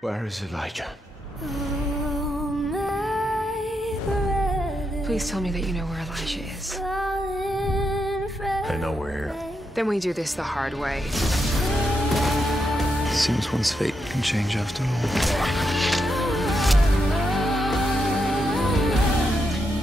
Where is Elijah? Please tell me that you know where Elijah is. I know we're here. Then we do this the hard way. Seems one's fate can change after all.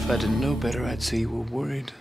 If I didn't know better, I'd say you were worried.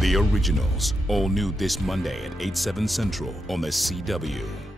The Originals, all new this Monday at 8, 7 central on the CW.